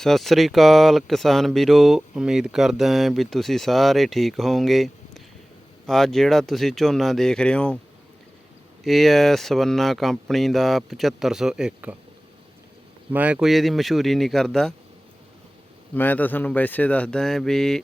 ਸਤਿ ਸ੍ਰੀ ਅਕਾਲ ਕਿਸਾਨ ਵੀਰੋ, ਉਮੀਦ ਕਰਦਾ ਹਾਂ ਵੀ ਤੁਸੀਂ ਸਾਰੇ ਠੀਕ ਹੋਵੋਗੇ। ਆ ਜਿਹੜਾ ਤੁਸੀਂ ਝੋਨਾ ਦੇਖ ਰਹੇ ਹੋ, ਇਹ ਹੈ ਸਵੰਨਾ ਕੰਪਨੀ ਦਾ 7501 ਮੈਂ ਕੋਈ ਇਹਦੀ ਮਸ਼ਹੂਰੀ ਨਹੀਂ ਕਰਦਾ। ਮੈਂ ਤਾਂ ਤੁਹਾਨੂੰ ਵੈਸੇ ਦੱਸਦਾ ਹਾਂ ਵੀ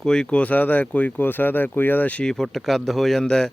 ਕੋਈ ਕੋ ਸਕਦਾ ਕੋਈ ਕੋ ਸਕਦਾ ਕੋਈ ਆਦਾ 6 ਫੁੱਟ ਕੱਦ ਹੋ ਜਾਂਦਾ,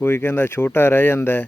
ਕੋਈ ਕਹਿੰਦਾ ਛੋਟਾ ਰਹਿ ਜਾਂਦਾ।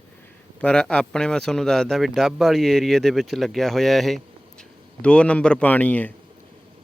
ਪਰ ਆਪਣੇ ਮੈਂ ਤੁਹਾਨੂੰ ਦੱਸਦਾ ਵੀ ਡੱਬ ਵਾਲੀ ਏਰੀਏ ਦੇ ਵਿੱਚ ਲੱਗਿਆ ਹੋਇਆ ਇਹ। ਦੋ ਨੰਬਰ ਪਾਣੀ ਹੈ।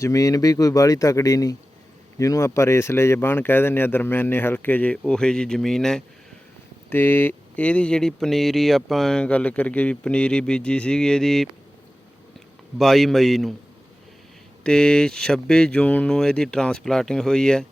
ਜ਼ਮੀਨ ਵੀ ਕੋਈ ਬਾਹਲੀ ਤਕੜੀ ਨਹੀਂ। ਜਿਹਨੂੰ ਆਪਾਂ ਰੇਸਲੇ ਜੇ ਬਾਣ ਕਹਿ ਦਿੰਦੇ ਆ ਦਰਮਿਆਨੇ ਹਲਕੇ ਜੇ ਉਹੇ ਜੀ ਜ਼ਮੀਨ ਹੈ। ਤੇ ਇਹਦੀ ਜਿਹੜੀ ਪਨੀਰੀ ਆਪਾਂ ਗੱਲ ਕਰਕੇ ਵੀ ਪਨੀਰੀ ਬੀਜੀ ਸੀਗੀ ਇਹਦੀ 22 ਮਈ ਨੂੰ। ਤੇ 26 ਜੂਨ ਨੂੰ ਇਹਦੀ ਟਰਾਂਸਪਲਾਂਟਿੰਗ ਹੋਈ ਹੈ।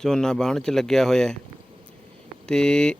ਝੋਨਾ ਬਾਣ ਚ ਲੱਗਿਆ ਹੋਇਆ ਹੈ। ਤੇ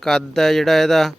ਕੱਦ ਹੈ ਜਿਹੜਾ ਇਹਦਾ,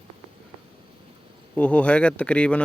ਉਹ ਹੈਗਾ ਤਕਰੀਬਨ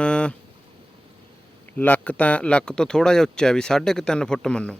ਲੱਕ ਤਾਂ ਲੱਕ ਤੋਂ ਥੋੜਾ ਜਿਹਾ ਉੱਚਾ ਵੀ 3.5 ਫੁੱਟ ਮੰਨੋ।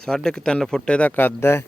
3.5 ਫੁੱਟ ਇਹਦਾ ਕੱਦ ਹੈ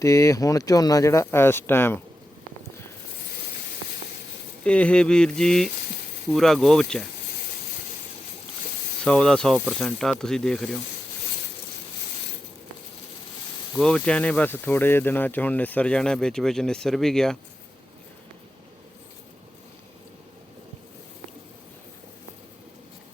ਤੇ ਹੁਣ ਝੋਨਾ ਜਿਹੜਾ ਇਸ ਟਾਈਮ ਇਹ ਵੀਰ ਜੀ ਪੂਰਾ ਗੋਭ ਚ ਹੈ। 100 ਦਾ 100% ਆ, ਤੁਸੀਂ ਦੇਖ ਰਹੇ ਹੋ। ਗੋਭ ਚ ਨੇ ਬਸ ਥੋੜੇ ਜਿਹੇ ਦਿਨਾਂ ਚ ਹੁਣ ਨਿਸਰ ਜਾਣਾ, ਵਿੱਚ ਵਿੱਚ ਨਿਸਰ ਵੀ ਗਿਆ।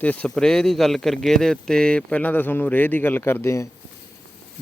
ਤੇ ਸਪਰੇਅ ਦੀ ਗੱਲ ਕਰਗੇ ਇਹਦੇ ਉੱਤੇ, ਪਹਿਲਾਂ ਤਾਂ ਤੁਹਾਨੂੰ ਰੇਹ ਦੀ ਗੱਲ ਕਰਦੇ ਆਂ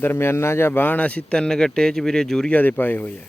ਦਰਮਿਆਨਾ ਜਾਂ ਬਾਣ ਅਸੀਂ ਤਿੰਨ ਗੱਟੇ ਚ ਵੀਰੇ ਯੂਰੀਆ ਦੇ ਪਾਏ ਹੋਏ ਆ।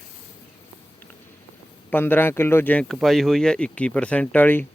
15 ਕਿਲੋ ਜ਼ਿੰਕ ਪਾਈ ਹੋਈ ਆ 21% ਵਾਲੀ।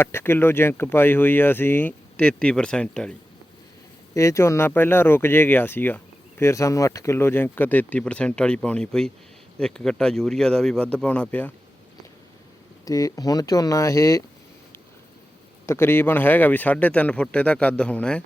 8 ਕਿਲੋ ਜ਼ਿੰਕ ਪਾਈ ਹੋਈ ਆ, ਅਸੀਂ 33% ਵਾਲੀ। ਇਹ ਝੋਨਾ ਪਹਿਲਾਂ ਰੁਕ ਜੇ ਗਿਆ ਸੀਗਾ, ਫਿਰ ਸਾਨੂੰ 8 ਕਿਲੋ ਜ਼ਿੰਕ 33% ਵਾਲੀ ਪਾਉਣੀ ਪਈ। ਇੱਕ ਗੱਟਾ ਯੂਰੀਆ ਦਾ ਵੀ ਵੱਧ ਪਾਉਣਾ ਪਿਆ। ਤੇ ਹੁਣ ਝੋਨਾ ਇਹ ਤਕਰੀਬਨ ਹੈਗਾ ਵੀ 3.5 ਫੁੱਟ ਇਹਦਾ ਕੱਦ ਹੋਣਾ ਹੈ।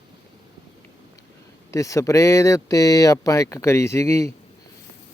ਤੇ ਸਪਰੇਅ ਦੇ ਉੱਤੇ ਆਪਾਂ ਇੱਕ ਕਰੀ ਸੀਗੀ।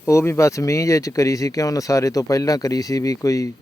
ਉਹ ਵੀ ਬਸ ਮੀਂਹ ਜੇ ਚ ਕਰੀ ਸੀ, ਕਿਉਂ ਨਸਾਰੇ ਤੋਂ ਪਹਿਲਾਂ ਕਰੀ ਸੀ ਵੀ ਕੋਈ,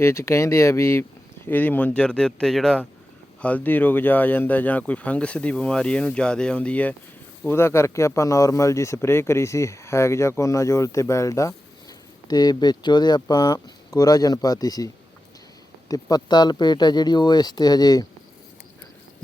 ਇਹ ਚ ਕਹਿੰਦੇ ਆ ਵੀ ਇਹਦੀ ਮੁੰਜਰ ਦੇ ਉੱਤੇ ਜਿਹੜਾ ਹਲਦੀ ਰੋਗ ਜਾ ਆ ਜਾਂਦਾ ਜਾਂ ਕੋਈ ਫੰਗਸ ਦੀ ਬਿਮਾਰੀ ਇਹਨੂੰ ਜ਼ਿਆਦਾ ਆਉਂਦੀ ਹੈ। ਉਹਦਾ ਕਰਕੇ ਆਪਾਂ ਨਾਰਮਲ ਜੀ ਸਪਰੇਅ ਕਰੀ ਸੀ, ਹੈਗ ਜਾਂ ਕੋਨਾਜੋਲ ਤੇ ਬੈਲਡਾ ਤੇ ਵਿੱਚ ਉਹਦੇ ਆਪਾਂ ਕੋਰਾਜਨ ਪਾਤੀ ਸੀ। ਤੇ ਪੱਤਾ ਲਪੇਟ ਹੈ ਜਿਹੜੀ ਉਹ ਇਸ ਤੇ ਹਜੇ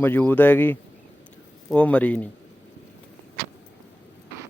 ਮੌਜੂਦ ਹੈਗੀ, ਉਹ ਮਰੀ ਨਹੀਂ।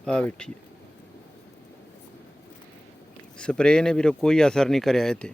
ਆ ਬੈਠੀ ਸਪਰੇਅ ਨੇ ਵੀਰੋ ਕੋਈ ਅਸਰ ਨਹੀਂ ਕਰਿਆ ਇਹ ਤੇ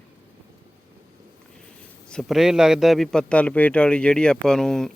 ਸਪਰੇਅ ਲੱਗਦਾ ਵੀ ਪੱਤਾ ਲਪੇਟ ਵਾਲੀ ਜਿਹੜੀ ਆਪਾਂ ਨੂੰ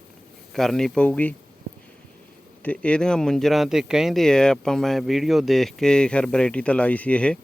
ਕਰਨੀ ਪਊਗੀ। ਤੇ ਇਹਦੀਆਂ ਮੁੰਜਰਾਂ ਤੇ ਕਹਿੰਦੇ ਆ, ਆਪਾਂ ਮੈਂ ਵੀਡੀਓ ਦੇਖ ਕੇ ਖੈਰ ਵੈਰਾਈਟੀ ਤਾਂ ਲਾਈ ਸੀ ਇਹ।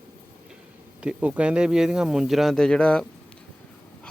ਤੇ ਉਹ ਕਹਿੰਦੇ ਵੀ ਇਹਦੀਆਂ ਮੁੰਜਰਾਂ ਤੇ ਜਿਹੜਾ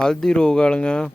ਹਲਦੀ ਰੋਗ ਵਾਲੀਆਂ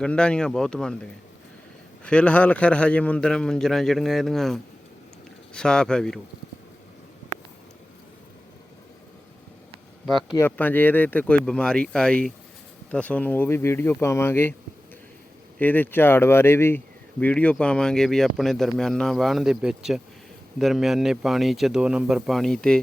ਗੰਢਾਂ ਜੀਆਂ ਬਹੁਤ ਬਣਦੀਆਂ। ਫਿਲਹਾਲ ਖੈਰ ਹਜੇ ਮੁੰਦਰ ਮੁੰਜਰਾਂ ਜਿਹੜੀਆਂ ਇਹਦੀਆਂ ਸਾਫ਼ ਹੈ ਵੀਰੋ। ਬਾਕੀ ਆਪਾਂ ਜੇ ਇਹਦੇ ਤੇ ਕੋਈ ਬਿਮਾਰੀ ਆਈ ਤਾਂ ਤੁਹਾਨੂੰ ਉਹ ਵੀ ਵੀਡੀਓ ਪਾਵਾਂਗੇ। ਇਹਦੇ ਝਾੜ ਬਾਰੇ ਵੀ ਵੀਡੀਓ ਪਾਵਾਂਗੇ ਵੀ ਆਪਣੇ ਦਰਮਿਆਨਾ ਵਾਹਣ ਦੇ ਵਿੱਚ ਦਰਮਿਆਨੇ ਪਾਣੀ 'ਚ 2 ਨੰਬਰ ਪਾਣੀ ਤੇ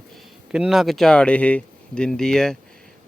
ਕਿੰਨਾ ਕੁ ਝਾੜ ਇਹ ਦਿੰਦੀ ਹੈ।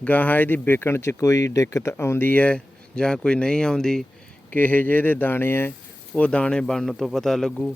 ਗਾਹਾਂ ਇਹਦੀ ਵਿਕਣ 'ਚ ਕੋਈ ਦਿੱਕਤ ਆਉਂਦੀ ਹੈ ਜਾਂ ਕੋਈ ਨਹੀਂ ਆਉਂਦੀ, ਕਿਹੇ ਜਿਹੇ ਇਹਦੇ ਦਾਣੇ ਹੈ। ਉਹ ਦਾਣੇ ਬਣਨ ਤੋਂ ਪਤਾ ਲੱਗੂ।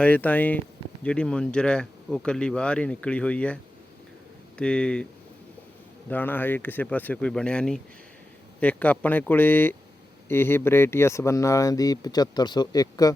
ਹਜੇ ਤਾਈਂ ਜਿਹੜੀ ਮੁੰਜਰ ਹੈ ਉਹ ਕੱਲੀ ਬਾਹਰ ਹੀ ਨਿਕਲੀ ਹੋਈ ਹੈ ਤੇ ਦਾਣਾ ਹਜੇ ਕਿਸੇ ਪਾਸੇ ਕੋਈ ਬਣਿਆ ਨਹੀਂ। ਇੱਕ ਆਪਣੇ ਕੋਲੇ ਇਹ ਵੈਰਾਈਟੀ ਆ ਸਬੰਨਾ ਵਾਲਿਆਂ ਦੀ 7501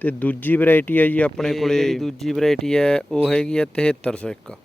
ਤੇ ਦੂਜੀ ਵੈਰਾਈਟੀ ਹੈ ਜੀ ਆਪਣੇ ਕੋਲੇ ਜਿਹੜੀ ਦੂਜੀ ਵੈਰਾਈਟੀ ਹੈ ਉਹ ਹੈਗੀ ਆ 7301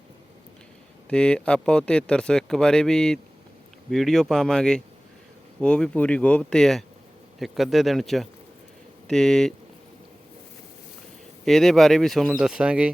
ਤੇ ਆਪਾਂ ਉਹ 7301 ਬਾਰੇ ਵੀ ਵੀਡੀਓ ਪਾਵਾਂਗੇ। ਉਹ ਵੀ ਪੂਰੀ ਗੋਭ ਤੇ ਹੈ ਇੱਕ ਅੱਧੇ ਦਿਨ ਚ। ਤੇ ਇਹਦੇ ਬਾਰੇ ਵੀ ਤੁਹਾਨੂੰ ਦੱਸਾਂਗੇ।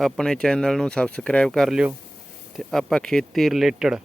ਆਪਣੇ ਚੈਨਲ ਨੂੰ ਸਬਸਕ੍ਰਾਈਬ ਕਰ ਲਿਓ ਤੇ ਆਪਾਂ ਖੇਤੀ ਰਿਲੇਟਡ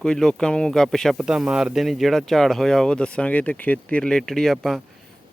ਕੋਈ ਲੋਕਾਂ ਵਾਂਗੂ ਗੱਪ-ਸ਼ਪ ਤਾਂ ਮਾਰਦੇ ਨਹੀਂ। ਜਿਹੜਾ ਝਾੜ ਹੋਇਆ ਉਹ ਦੱਸਾਂਗੇ ਤੇ ਖੇਤੀ ਰਿਲੇਟਡ ਹੀ ਆਪਾਂ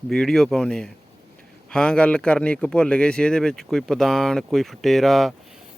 ਵੀਡੀਓ ਪਾਉਨੇ ਆ ਹਾਂ ਗੱਲ ਕਰਨੀ ਇੱਕ ਭੁੱਲ ਗਏ ਸੀ ਇਹਦੇ ਵਿੱਚ ਕੋਈ ਪਦਾਨ ਕੋਈ ਫਟੇਰਾ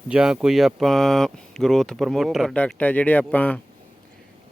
ਜਾਂ ਕੋਈ ਆਪਾਂ ਗਰੋਥ ਪ੍ਰਮੋਟਰ ਪ੍ਰੋਡਕਟ ਹੈ ਜਿਹੜੇ ਆਪਾਂ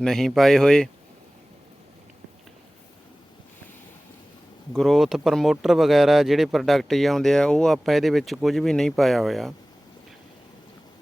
ਨਹੀਂ ਪਾਏ ਹੋਏ। ਗਰੋਥ ਪ੍ਰਮੋਟਰ ਵਗੈਰਾ ਜਿਹੜੇ ਪ੍ਰੋਡਕਟ ਆਉਂਦੇ ਆ, ਉਹ ਆਪਾਂ ਇਹਦੇ ਵਿੱਚ ਕੁਝ ਵੀ ਨਹੀਂ ਪਾਇਆ ਹੋਇਆ।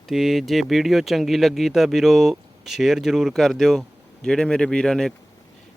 ਤੇ ਜੇ ਵੀਡੀਓ ਚੰਗੀ ਲੱਗੀ ਤਾਂ ਵੀਰੋ ਸ਼ੇਅਰ ਜ਼ਰੂਰ ਕਰ ਦਿਓ। ਜਿਹੜੇ ਮੇਰੇ ਵੀਰਾਂ ਨੇ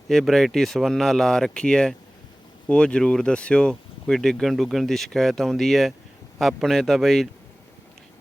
ਇਹ ਵੈਰਾਈਟੀ ਸਵੰਨਾ ਲਾ ਰੱਖੀ ਹੈ, ਉਹ ਜ਼ਰੂਰ ਦੱਸਿਓ। ਕੋਈ ਡਿੱਗਣ ਡੁੱਗਣ ਦੀ ਸ਼ਿਕਾਇਤ ਆਉਂਦੀ ਹੈ, ਆਪਣੇ ਤਾਂ ਬਈ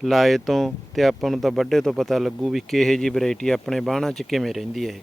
ਲਾਏ ਤੋਂ ਤੇ ਆਪਾਂ ਨੂੰ ਤਾਂ ਵੱਡੇ ਤੋਂ ਪਤਾ ਲੱਗੂ ਵੀ ਕਿਹੇ ਜੀ ਵੈਰਾਈਟੀ ਆਪਣੇ ਬਾਣਾ 'ਚ ਕਿਵੇਂ ਰਹਿੰਦੀ ਹੈ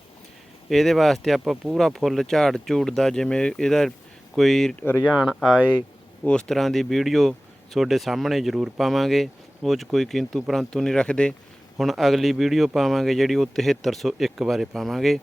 ਇਹਦੇ ਵਾਸਤੇ ਆਪਾਂ ਪੂਰਾ ਫੁੱਲ ਝਾੜ ਝੂੜ ਦਾ, ਜਿਵੇਂ ਇਹਦਾ ਕੋਈ ਰੁਝਾਨ ਆਏ, ਉਸ ਤਰ੍ਹਾਂ ਦੀ ਵੀਡੀਓ ਤੁਹਾਡੇ ਸਾਹਮਣੇ ਜ਼ਰੂਰ ਪਾਵਾਂਗੇ। ਉਹ 'ਚ ਕੋਈ ਕਿੰਤੂ ਪਰੰਤੂ ਨਹੀਂ ਰੱਖਦੇ। ਹੁਣ ਅਗਲੀ ਵੀਡੀਓ ਪਾਵਾਂਗੇ, ਜਿਹੜੀ ਉਹ 7301 ਬਾਰੇ ਪਾਵਾਂਗੇ।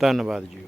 ਧੰਨਵਾਦ ਜੀ।